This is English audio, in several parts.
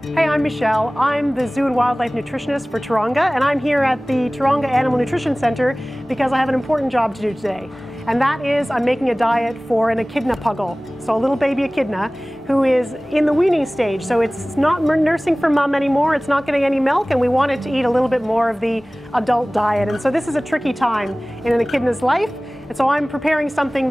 Hey, I'm Michelle. I'm the Zoo and Wildlife Nutritionist for Taronga, and I'm here at the Taronga Animal Nutrition Center because I have an important job to do today. And that is I'm making a diet for an echidna puggle, so a little baby echidna who is in the weaning stage. So it's not nursing for mom anymore, it's not getting any milk, and we want it to eat a little bit more of the adult diet. And so this is a tricky time in an echidna's life. And so I'm preparing something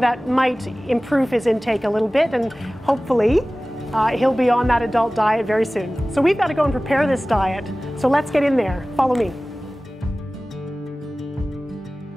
that might improve his intake a little bit and hopefully uh, he'll be on that adult diet very soon. So we've got to go and prepare this diet. So let's get in there. Follow me.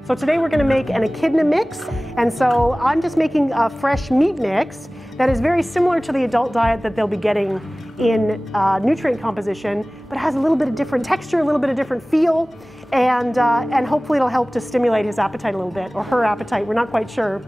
So today we're going to make an echidna mix. And so I'm just making a fresh meat mix that is very similar to the adult diet that they'll be getting in uh, nutrient composition, but has a little bit of different texture, a little bit of different feel, and, uh, and hopefully it'll help to stimulate his appetite a little bit, or her appetite, we're not quite sure.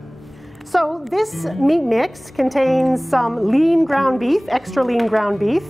So this meat mix contains some lean ground beef, extra lean ground beef.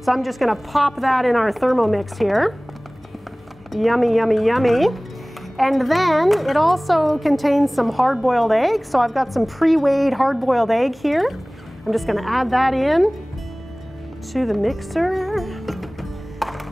So I'm just gonna pop that in our Thermomix here. Yummy, yummy, yummy. And then it also contains some hard-boiled eggs. So I've got some pre-weighed hard-boiled egg here. I'm just gonna add that in to the mixer.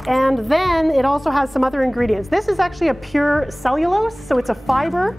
And then it also has some other ingredients. This is actually a pure cellulose, so it's a fiber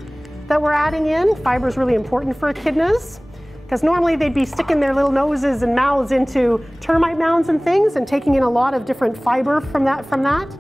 that we're adding in. Fiber is really important for echidnas because normally they'd be sticking their little noses and mouths into termite mounds and things and taking in a lot of different fiber from that. From that.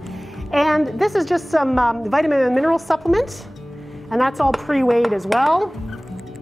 And this is just some um, vitamin and mineral supplement, and that's all pre-weighed as well.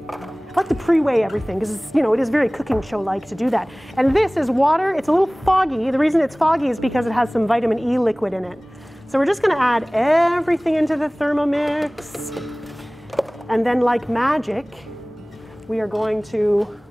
I like to pre-weigh everything because you know it is very cooking show-like to do that. And this is water. It's a little foggy. The reason it's foggy is because it has some vitamin E liquid in it. So we're just going to add everything into the Thermomix. And then like magic, we are going to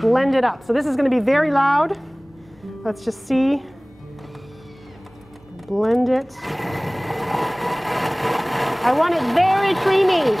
blend it up. So this is going to be very loud. Let's just see. Blend it. I want it very creamy.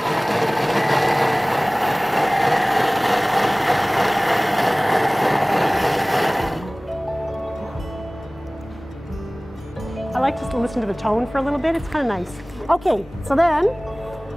I like to listen to the tone for a little bit. It's kind of nice. Okay, so then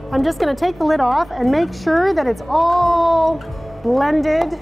I'm just going to take the lid off and make sure that it's all blended,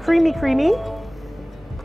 creamy, creamy.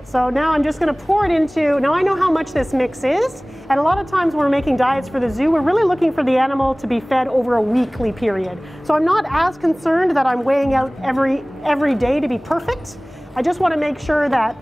So now I'm just going to pour it into, now I know how much this mix is, and a lot of times when we're making diets for the zoo, we're really looking for the animal to be fed over a weekly period. So I'm not as concerned that I'm weighing out every, every day to be perfect. I just want to make sure that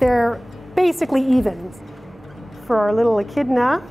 they're basically even. For our little echidna,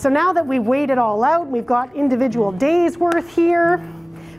So now that we've weighed it all out, we've got individual days worth here.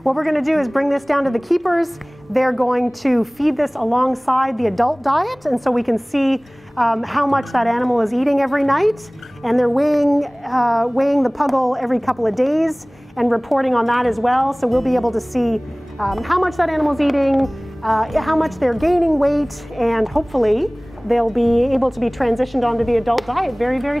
What we're gonna do is bring this down to the keepers. They're going to feed this alongside the adult diet, and so we can see um, how much that animal is eating every night. And they're weighing, uh, weighing the puggle every couple of days and reporting on that as well. So we'll be able to see um, how much that animal's eating, uh, how much they're gaining weight, and hopefully they'll be able to be transitioned onto the adult diet very, very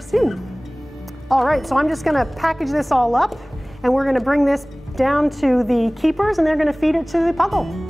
soon. All right, so I'm just gonna package this all up and we're gonna bring this down to the keepers and they're gonna feed it to the puggle.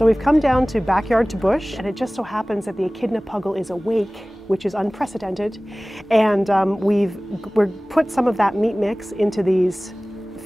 So we've come down to backyard to bush, and it just so happens that the echidna puggle is awake, which is unprecedented. And um, we've we're put some of that meat mix into these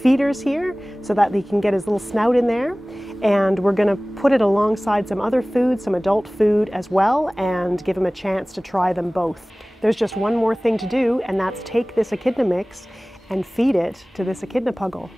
feeders here so that they can get his little snout in there. And we're gonna put it alongside some other food, some adult food as well, and give him a chance to try them both. There's just one more thing to do, and that's take this echidna mix and feed it to this echidna puggle.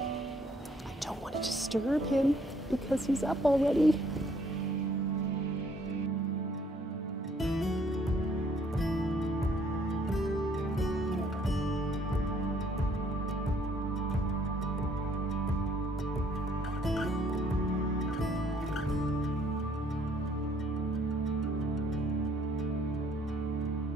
I don't want to disturb him because he's up already.